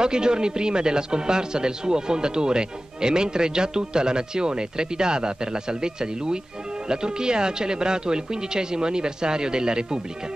Pochi giorni prima della scomparsa del suo fondatore e mentre già tutta la nazione trepidava per la salvezza di lui, la Turchia ha celebrato il quindicesimo anniversario della Repubblica.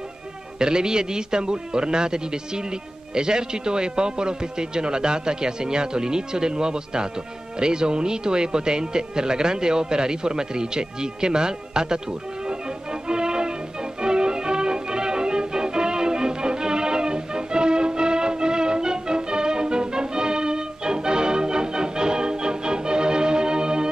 Per le vie di Istanbul, ornate di vessilli, esercito e popolo festeggiano la data che ha segnato l'inizio del nuovo Stato, reso unito e potente per la grande opera riformatrice di Kemal Atatürk.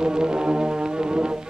Música